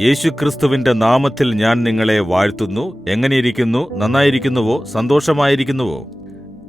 യേശുക്രിസ്തുവിന്റെ നാമത്തിൽ ഞാൻ നിങ്ങളെ വാഴ്ത്തുന്നു. എങ്ങനെയിരിക്കുന്നു? നന്നായിരിക്കുന്നുവോ? സന്തോഷമായിരിക്കുന്നുവോ?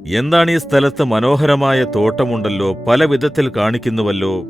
എന്താണ് ഈ സ്ഥലത്ത് മനോഹരമായ തോട്ടമുണ്ടല്ലോ? പല വിധത്തിൽ കാണിക്കുന്നുവല്ലോ.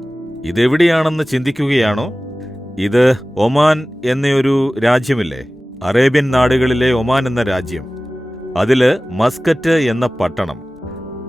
ഇതെവിടെയാണെന്ന് ചിന്തിക്കുകയാണോ? ഇത് ഒമാൻ എന്നൊരു രാജ്യമില്ലേ? അറേബ്യൻ നാടുകളിലെ ഒമാൻ എന്ന രാജ്യം. അതിൽ മസ്കറ്റ് എന്ന പട്ടണം.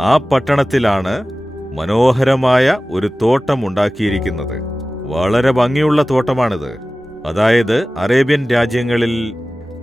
ആ പട്ടണത്തിലാണ് മനോഹരമായ ഒരു തോട്ടം ഉണ്ടാക്കിയിരിക്കുന്നത്. വളരെ ഭംഗിയുള്ള തോട്ടമാണിത്. അതായത് അറേബ്യൻ രാജ്യങ്ങളിൽ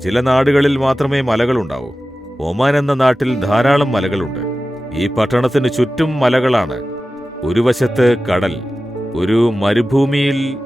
ചില നാടുകളിൽ മാത്രമേ മലകളുണ്ടാവൂ ഒമാൻ എന്ന നാട്ടിൽ ധാരാളം മലകളുണ്ട്. ഈ പട്ടണത്തിന് ചുറ്റും മലകളാണ്. ഒരു വശത്ത് കടൽ ഒരു മരുഭൂമിയിൽ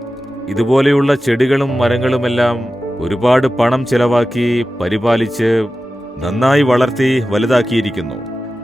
ഇതുപോലെയുള്ള ചെടികളും മരങ്ങളുമെല്ലാം ഒരുപാട് പണം ചെലവാക്കി പരിപാലിച്ച് നന്നായി വളർത്തി വലുതാക്കിയിരിക്കുന്നു.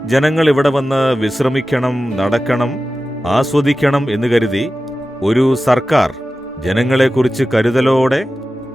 ജനങ്ങൾ ഇവിടെ വന്ന് വിശ്രമിക്കണം നടക്കണം ആസ്വദിക്കണം എന്ന് കരുതി ഒരു സർക്കാർ ജനങ്ങളെക്കുറിച്ച് കരുതലോടെ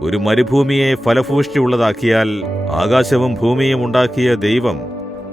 ഒരു മരുഭൂമിയെ ഫലഭൂഷ്ടിയുള്ളതാക്കിയാൽ ആകാശവും ഭൂമിയും ഉണ്ടാക്കിയ ദൈവം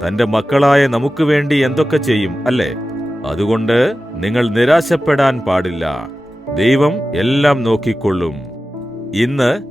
തന്റെ മക്കളായ നമുക്ക് വേണ്ടി എന്തൊക്കെ ചെയ്യും അല്ലേ? അതുകൊണ്ട് നിങ്ങൾ നിരാശപ്പെടാൻ പാടില്ല. ദൈവം എല്ലാം നോക്കിക്കൊള്ളും. ഇന്ന്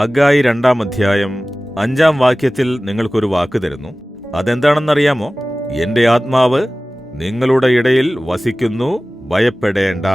ഹഗായി രണ്ടാം അധ്യായം അഞ്ചാം വാക്യത്തിൽ നിങ്ങൾക്കൊരു വാക്ക് തരുന്നു. അതെന്താണെന്നറിയാമോ? എന്റെ ആത്മാവ് നിങ്ങളുടെ ഇടയിൽ വസിക്കുന്നു ഭയപ്പെടേണ്ട.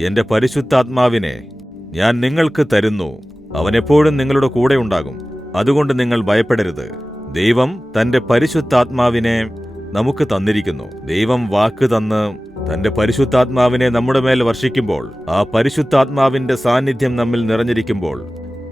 എന്റെ പരിശുദ്ധാത്മാവിനെ ഞാൻ നിങ്ങൾക്ക് തരുന്നു. അവൻ എപ്പോഴും നിങ്ങളുടെ കൂടെ ഉണ്ടാകും. അതുകൊണ്ട് നിങ്ങൾ ഭയപ്പെടരുത്. ദൈവം തന്റെ പരിശുദ്ധാത്മാവിനെ നമുക്ക് തന്നിരിക്കുന്നു. ദൈവം വാക്ക് തന്ന് തന്റെ പരിശുദ്ധാത്മാവിനെ നമ്മുടെ മേൽ വർഷിക്കുമ്പോൾ ആ പരിശുദ്ധാത്മാവിന്റെ സാന്നിധ്യം നമ്മിൽ നിറഞ്ഞിരിക്കുമ്പോൾ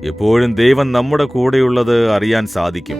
എപ്പോഴും ദൈവം നമ്മുടെ കൂടെയുള്ളത് അറിയാൻ സാധിക്കും.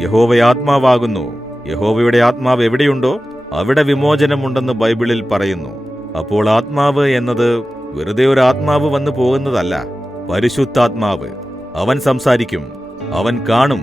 യഹോവ ആത്മാവാകുന്നു. യഹോവയുടെ ആത്മാവ് എവിടെയുണ്ടോ അവിടെ വിമോചനമുണ്ടെന്ന് ബൈബിളിൽ പറയുന്നു. അപ്പോൾ ആത്മാവ് എന്നത് വെറുതെ ഒരു ആത്മാവ് വന്നു പോകുന്നതല്ല പരിശുദ്ധാത്മാവ്. അവൻ സംസാരിക്കും അവൻ കാണും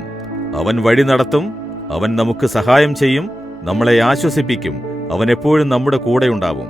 അവൻ വഴി നടത്തും അവൻ നമുക്ക് സഹായം ചെയ്യും നമ്മളെ ആശ്വസിപ്പിക്കും അവൻ എപ്പോഴും നമ്മുടെ കൂടെ ഉണ്ടാവും.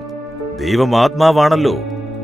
ദൈവം ആത്മാവാണല്ലോ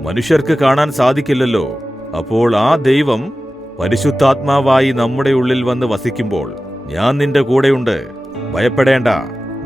മനുഷ്യർക്ക് കാണാൻ സാധിക്കില്ലല്ലോ. അപ്പോൾ ആ ദൈവം പരിശുദ്ധാത്മാവായി നമ്മുടെ ഉള്ളിൽ വന്ന് വസിക്കുമ്പോൾ ഞാൻ നിന്റെ കൂടെയുണ്ട് ഭയപ്പെടേണ്ട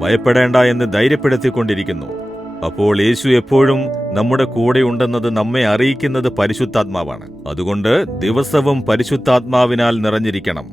ഭയപ്പെടേണ്ട എന്ന് ധൈര്യപ്പെടുത്തിക്കൊണ്ടിരിക്കുന്നു. അപ്പോൾ യേശു എപ്പോഴും നമ്മുടെ കൂടെ ഉണ്ടെന്നത് നമ്മെ അറിയിക്കുന്നത് പരിശുദ്ധാത്മാവാണ്. അതുകൊണ്ട് ദിവസവും പരിശുദ്ധാത്മാവിനാൽ നിറഞ്ഞിരിക്കണം.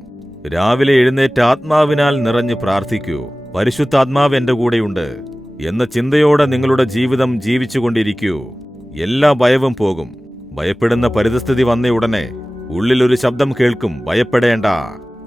രാവിലെ എഴുന്നേറ്റ് ആത്മാവിനാൽ നിറഞ്ഞ് പ്രാർത്ഥിക്കൂ. പരിശുദ്ധാത്മാവ് എന്റെ കൂടെയുണ്ട്. എന്ന ചിന്തയോടെ നിങ്ങളുടെ ജീവിതം ജീവിച്ചുകൊണ്ടിരിക്കൂ. എല്ലാ ഭയവും പോകും. ഭയപ്പെടുന്ന പരിതസ്ഥിതി വന്ന ഉടനെ ഉള്ളിലൊരു ശബ്ദം കേൾക്കും. ഭയപ്പെടേണ്ട.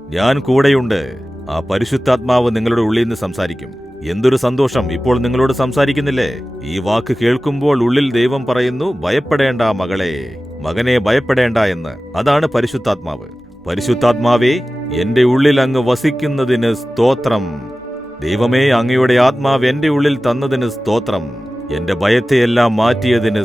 ഞാൻ കൂടെയുണ്ട്. ആ പരിശുദ്ധാത്മാവ് നിങ്ങളുടെ ഉള്ളിൽ നിന്ന് സംസാരിക്കും. എന്തൊരു സന്തോഷം ഇപ്പോൾ നിങ്ങളോട് സംസാരിക്കുന്നില്ലേ? ഈ വാക്ക് കേൾക്കുമ്പോൾ ഉള്ളിൽ ദൈവം പറയുന്നു ഭയപ്പെടേണ്ട മകളെ മകനെ ഭയപ്പെടേണ്ട എന്ന്. അതാണ് പരിശുദ്ധാത്മാവ്. പരിശുദ്ധാത്മാവേ എന്റെ ഉള്ളിൽ അങ്ങ് വസിക്കുന്നതിന് സ്തോത്രം. ദൈവമേ അങ്ങയുടെ ആത്മാവ് എന്റെ ഉള്ളിൽ തന്നതിന് സ്തോത്രം. എന്റെ ഭയത്തെയെല്ലാം മാറ്റിയതിന്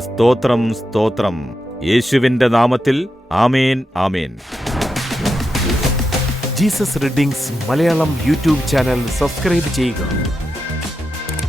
സ്തോത്രം സ്തോത്രം. യേശുവിന്റെ നാമത്തിൽ ആമേൻ ആമേൻ. Jesus readings Malayalam YouTube channel subscribe ചെയ്യുക.